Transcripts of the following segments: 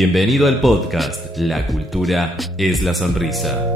Bienvenido al podcast La cultura es la sonrisa.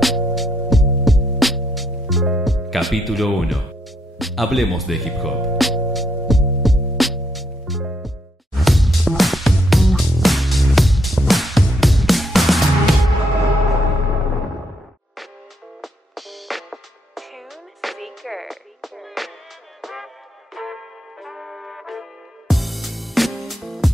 Capítulo 1. Hablemos de hip hop.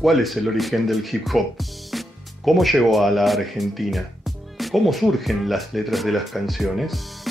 ¿Cuál es el origen del hip hop? ¿Cómo llegó a la Argentina? ¿Cómo surgen las letras de las canciones?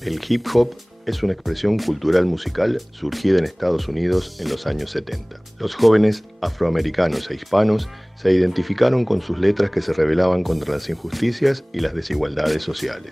El hip hop es una expresión cultural musical surgida en Estados Unidos en los años 70. Los jóvenes afroamericanos e hispanos se identificaron con sus letras que se rebelaban contra las injusticias y las desigualdades sociales.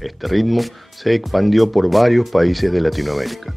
Este ritmo se expandió por varios países de Latinoamérica.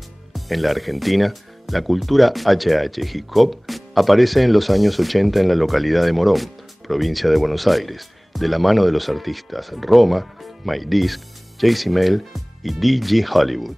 En la Argentina, la cultura HH hip hop aparece en los años 80 en la localidad de Morón, provincia de Buenos Aires, de la mano de los artistas Roma, My Disc, JC Mail y DG Hollywood.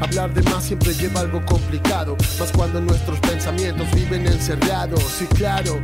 Hablar de más siempre lleva algo complicado, más cuando nuestros pensamientos viven encerrados, sí claro.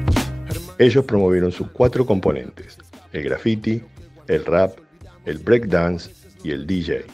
Ellos promovieron sus cuatro componentes, el graffiti, el rap, el breakdance y el DJ.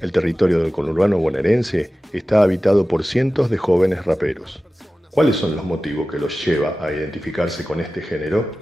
El territorio del conurbano bonaerense está habitado por cientos de jóvenes raperos. ¿Cuáles son los motivos que los lleva a identificarse con este género?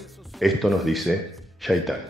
Esto nos dice Shaitan.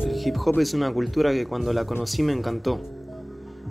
El hip hop es una cultura que cuando la conocí me encantó.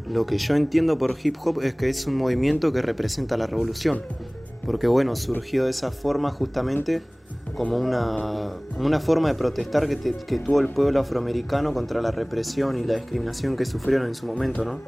Lo que yo entiendo por hip hop es que es un movimiento que representa la revolución, porque bueno, surgió de esa forma justamente como una, una forma de protestar que, tuvo el pueblo afroamericano contra la represión y la discriminación que sufrieron en su momento, ¿no?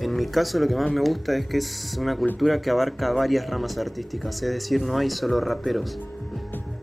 En mi caso lo que más me gusta es que es una cultura que abarca varias ramas artísticas, es decir, no hay solo raperos.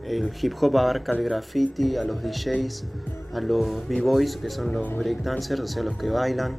El hip hop abarca al graffiti, a los DJs, a los b-boys, que son los breakdancers, o sea, los que bailan.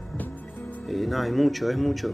Eh, nada, hay mucho, es mucho.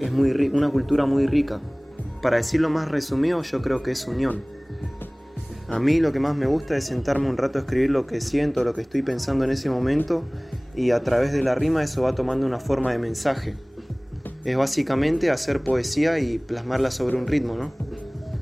Es muy una cultura muy rica. Para decirlo más resumido, yo creo que es unión a mí lo que más me gusta es sentarme un rato a escribir lo que siento, lo que estoy pensando en ese momento y a través de la rima eso va tomando una forma de mensaje. Es básicamente hacer poesía y plasmarla sobre un ritmo, ¿no?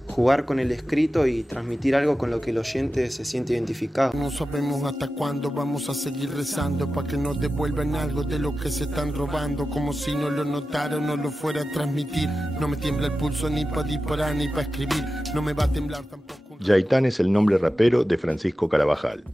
Jugar con el escrito y transmitir algo con lo que el oyente se siente identificado. No sabemos hasta cuándo vamos a seguir rezando para que nos devuelvan algo de lo que se están robando, como si no lo notara o no lo fuera a transmitir. No me tiembla el pulso ni para disparar ni para escribir, no me va a temblar tampoco. Yaitán es el nombre rapero de Francisco Carabajal.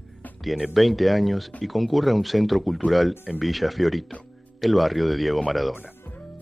Tiene 20 años y concurre a un centro cultural en Villa Fiorito, el barrio de Diego Maradona.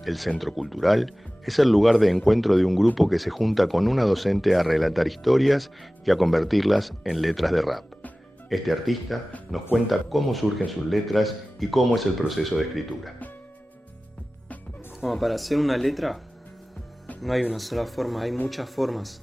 El centro cultural es el lugar de encuentro de un grupo que se junta con una docente a relatar historias y a convertirlas en letras de rap. Este artista nos cuenta cómo surgen sus letras y cómo es el proceso de escritura. Como para hacer una letra no hay una sola forma, hay muchas formas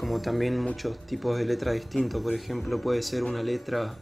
como también muchos tipos de letra distintos. Por ejemplo, puede ser una letra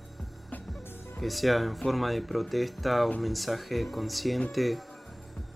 que sea en forma de protesta o mensaje consciente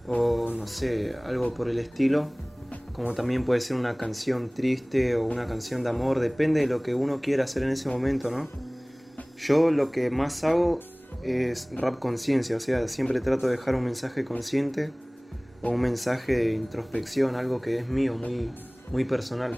o no sé, algo por el estilo. Como también puede ser una canción triste o una canción de amor, depende de lo que uno quiera hacer en ese momento, ¿no? Yo lo que más hago es rap conciencia, o sea, siempre trato de dejar un mensaje consciente o un mensaje de introspección, algo que es mío, muy, muy personal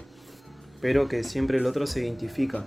pero que siempre el otro se identifica.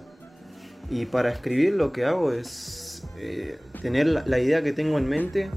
Y para escribir lo que hago es eh, tener la, idea que tengo en mente,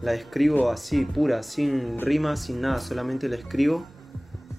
la escribo así, pura, sin rima, sin nada, solamente la escribo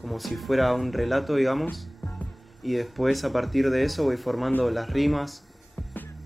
como si fuera un relato, digamos, y después a partir de eso voy formando las rimas,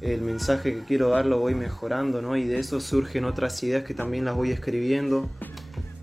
el mensaje que quiero dar lo voy mejorando, ¿no? Y de eso surgen otras ideas que también las voy escribiendo.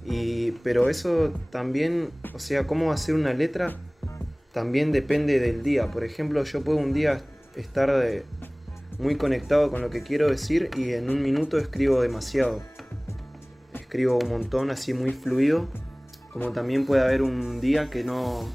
Y, pero eso también, o sea, cómo hacer una letra también depende del día. Por ejemplo, yo puedo un día estar muy conectado con lo que quiero decir y en un minuto escribo demasiado. Escribo un montón, así muy fluido. Como también puede haber un día que no,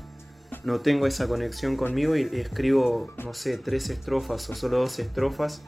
no tengo esa conexión conmigo y, escribo, no sé, tres estrofas o solo dos estrofas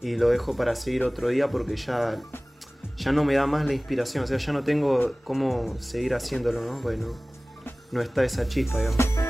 y lo dejo para seguir otro día porque ya, ya no me da más la inspiración. O sea, ya no tengo cómo seguir haciéndolo, ¿no? Bueno, no está esa chispa, digamos.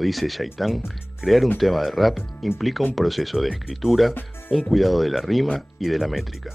Dice Shaitan, crear un tema de rap implica un proceso de escritura, un cuidado de la rima y de la métrica.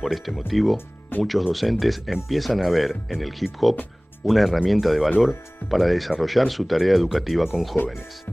Por este motivo, muchos docentes empiezan a ver en el hip hop una herramienta de valor para desarrollar su tarea educativa con jóvenes.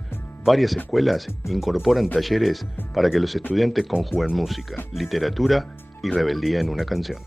Varias escuelas incorporan talleres para que los estudiantes conjuguen música, literatura y rebeldía en una canción.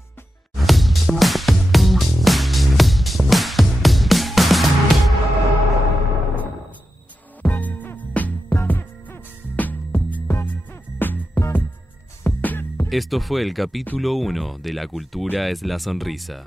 Esto fue el capítulo 1 de La cultura es la sonrisa.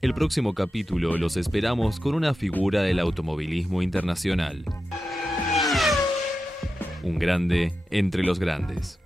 El próximo capítulo los esperamos con una figura del automovilismo internacional. Un grande entre los grandes.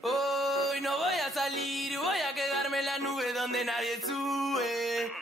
Hoy no voy a salir, voy a quedarme en la nube donde nadie sube.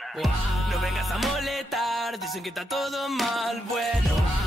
No vengas a molestar, dicen que está todo mal, bueno.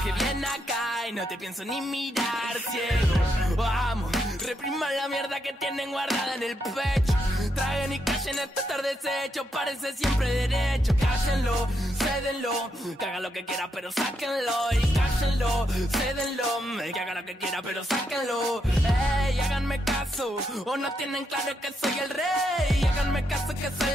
Que bien acá y no te pienso ni mirar, ciego. Vamos, repriman la mierda que tienen guardada en el pecho. Traigan y callen esto estar deshecho, parece siempre derecho. Cállenlo, cédenlo, que haga lo que quiera, pero sáquenlo. Y cállenlo, cédenlo, que haga lo que quiera, pero sáquenlo. Ey, háganme caso, o no tienen claro que soy el rey. Háganme caso que soy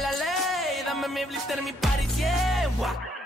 la ley. Dame mi blister, mi party, yeah.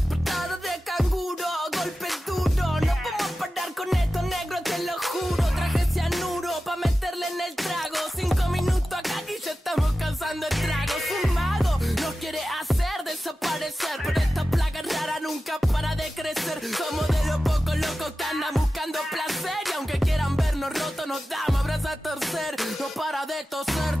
Patada de canguro, golpe duro. No podemos parar con esto, negro, te lo juro. Traje cianuro pa' meterle en el trago. Cinco minutos acá y ya estamos causando estragos. Un mago nos quiere hacer desaparecer. Pero esta plaga rara nunca para de crecer. Somos de los pocos locos que andan buscando placer. Y aunque quieran vernos rotos, nos damos abrazos a torcer. No para de toser,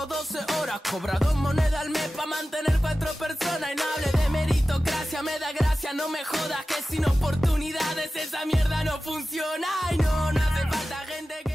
trabajando 12 horas. Cobra dos monedas al mes para mantener cuatro personas. Y no hable de meritocracia, me da gracia, no me jodas. Que sin oportunidades esa mierda no funciona. Y no, no hace falta gente que.